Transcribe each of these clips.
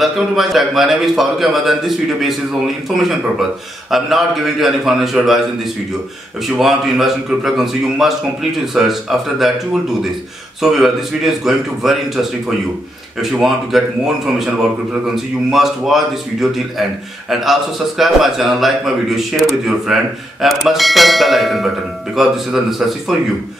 welcome to my channel. My name is Farooq Ahmed and this video base is only information purpose. I'm not giving you any financial advice in this video. If you want to invest in cryptocurrency, you must complete research. After that, you will do this. So viewer, this video is going to very interesting for you. If you want to get more information about cryptocurrency, you must watch this video till end. And also subscribe my channel, like my video, share with your friend and must press bell icon button because this is a necessity for you.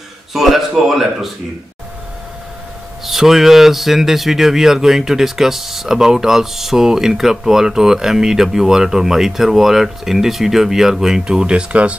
So let's go over laptop screen so in this video we are going to discuss about also Enkrypt wallet or mew wallet or ether wallet. In this video we are going to discuss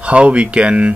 how we can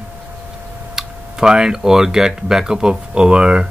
find or get backup of our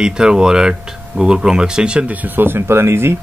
ether wallet google chrome extension. This is so simple and easy.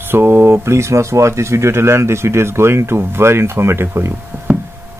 So please must watch this video till end. This video is going to very informative for you.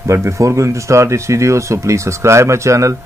But before going to start this video so please subscribe my channel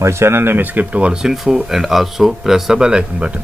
my channel name is CryptoWallets Info and also press the bell icon button.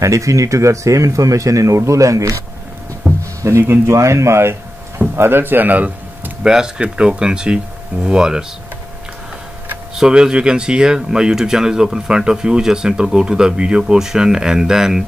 And if you need to get same information in Urdu language then you can join my other channel Best Cryptocurrency Wallets so as you can see here my YouTube channel is open in front of you. Just simple go to the video portion and then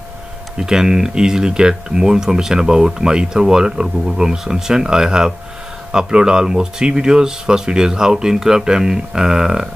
you can easily get more information about my ether wallet or google chrome extension. I have uploaded almost three videos. First video is how to encrypt and uh,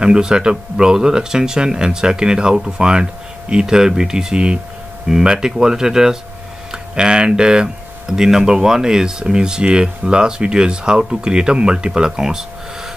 I'm to set up browser extension and second is how to find ether btc matic wallet address. And uh, the number one is means the last video is how to create a multiple accounts.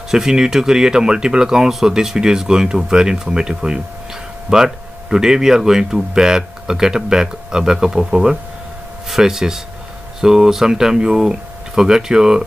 So if you need to create a multiple account so this video is going to very informative for you. But today we are going to back uh, get a back a backup of our phrases. So sometime you forget your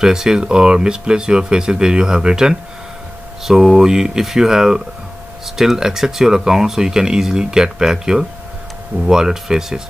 phrases or misplace your phrases where you have written so you, if you have still access your account so you can easily get back your wallet phrases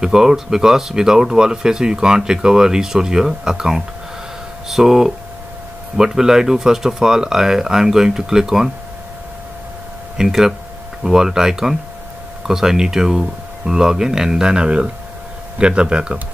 because because without wallet phrases you can't recover restore your account. So what will I do? First of all I I'm going to click on Enkrypt wallet icon because I need to log in and then I will get the backup.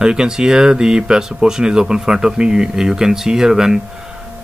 Now you can see here the password portion is open front of me. You, you can see here when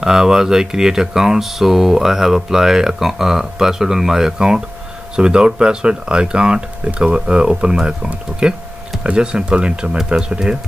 uh, was I create account so I have applied account uh, password on my account. So without password I can't recover uh, open my account okay? I just simple enter my password here.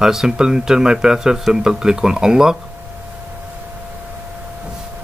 I simple enter my password simple click on unlock.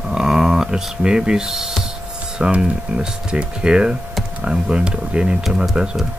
Uh, it's maybe some mistake here. I'm going to again enter my password.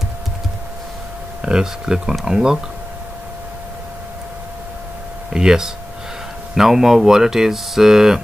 Let's click on unlock. Yes now my wallet is uh,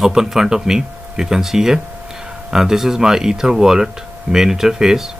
open front of me. You can see here. Uh, this is my ether wallet main interface.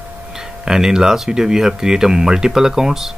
And in last video we have created multiple accounts.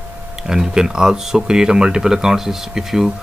And you can also create a multiple accounts if you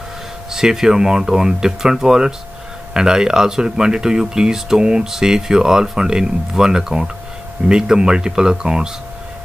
save your amount on different wallets. And I also recommend it to you. Please don't save your all fund in one account. Make the multiple accounts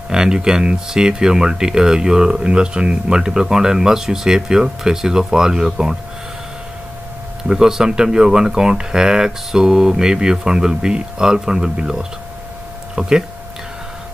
and you can save your multi uh, your invest in multiple account and must you save your phrases of all your account. Because sometimes your one account hacks so maybe your fund will be all fund will be lost. Okay?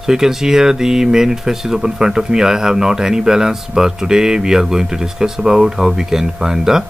So you can see here the main interface is open in front of me. I have not any balance but today we are going to discuss about how we can find the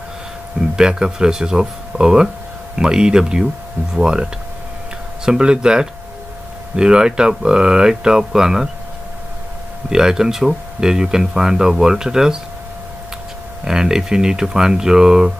backup phrases of our my ew wallet. Simple is that. The right top uh, right top corner the icon show there you can find the wallet address. And if you need to find your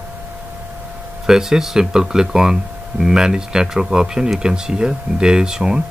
faces simple click on manage network option. You can see here there is shown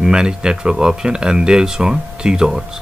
manage network option and there is shown three dots.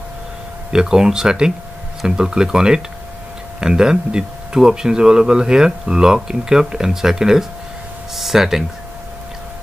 The account setting simple click on it. And then the two options available here lock Enkrypt and second is settings.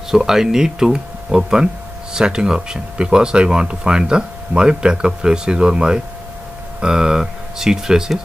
So I need to open setting option because I want to find the my backup phrases or my uh, seed phrases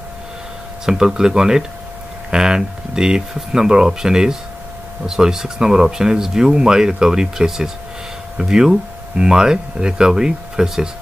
simple click on it. And the fifth number option is oh, sorry sixth number option is view my recovery phrases view my recovery phrases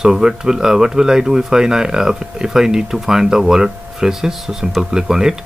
so what will uh, what will I do if I uh, if I need to find the wallet phrases so simple click on it.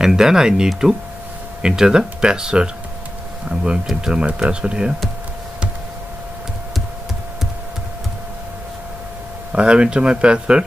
And then I need to enter the password. I'm going to enter my password here I have entered my password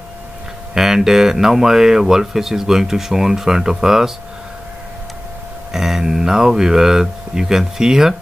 and uh, now my wallet face is going to show in front of us. And now we will you can see here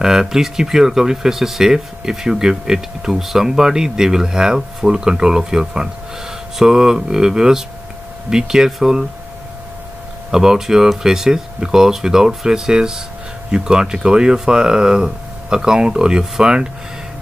uh, please keep your recovery phrases safe. If you give it to somebody they will have full control of your funds. So uh, be careful about your phrases because without phrases you can't recover your uh, account or your fund.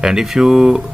And if you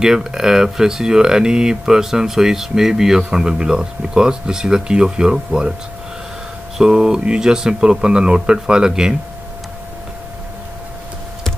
give a phrases to any person so it's maybe your fund will be lost because this is the key of your wallet so you just simple open the notepad file again.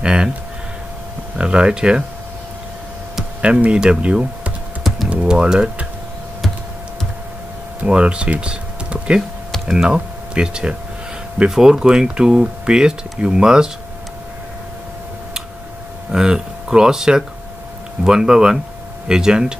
And write here mew wallet wallet seeds. Okay? And now paste here. Before going to paste you must uh, cross check one by one agent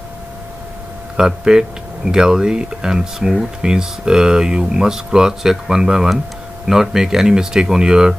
carpet gallery and smooth means uh, you must cross check one by one not make any mistake on your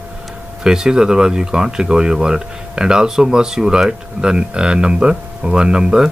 faces otherwise you can't recover your wallet. And also must you write the uh, number one number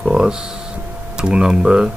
cos two number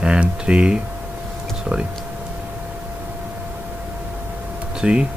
and three sorry three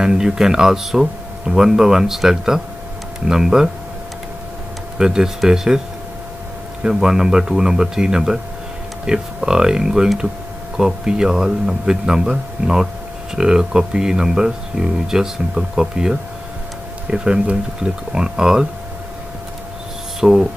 and you can also one by one select the number with this faces here one number two number three number. If I am going to copy all num with number not uh, copy numbers you just simple copy here. If I'm going to click on all so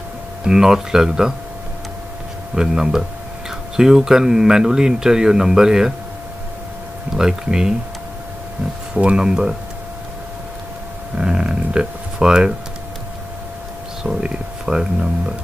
not select the with number. So you can manually enter your number here like me Mm, phone number and five. Sorry five number.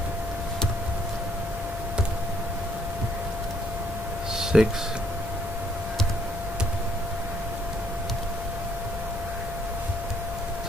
Six.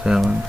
Seven.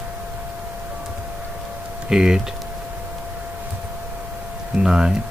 Eight. Nine.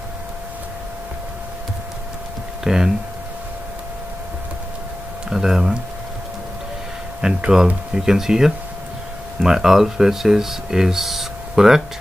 Ten. Eleven and 12 you can see here my all faces is correct.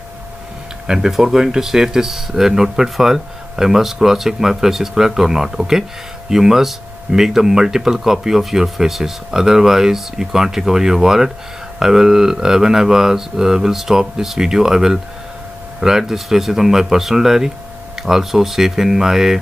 And before going to save this uh, notepad file I must cross check my faces correct or not okay? You must make the multiple copy of your faces. Otherwise you can't recover your wallet. I will uh, when I was uh, will stop this video I will write this faces on my personal diary also save in my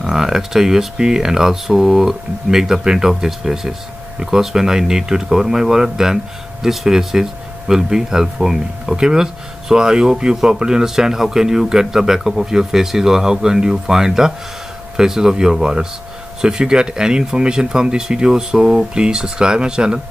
uh, extra USB and also make the print of these faces because when I need to recover my wallet then this phrases will be helpful for me. Okay because so I hope you properly understand how can you get the backup of your faces or how can you find the faces of your wallets. So if you get any information from this video so please subscribe my channel.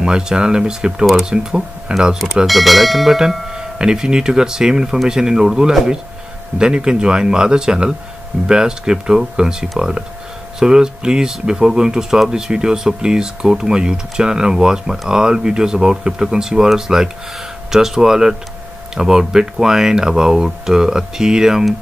My channel name is crypto wallets info and also press the bell icon button. And if you need to get same information in Urdu language then you can join my other channel best cryptocurrency wallet so viewers please before going to stop this video so please go to my youtube channel and watch my all videos about cryptocurrency wallets like trust wallet about bitcoin about uh, ethereum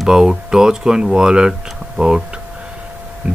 about dogecoin wallet about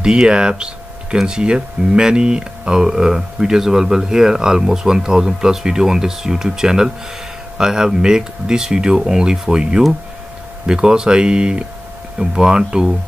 d apps. You can see here many uh, uh, videos available here almost 1000 plus video on this youtube channel. I have make this video only for you because i want to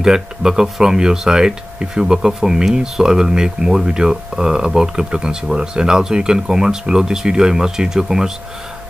get backup from your site. If you backup for me so i will make more video uh, about cryptocurrency wallets. And also you can comments below this video. I must read your comments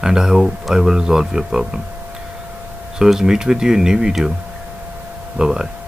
and i hope i will resolve your problem. So let's meet with you in new video. Bye bye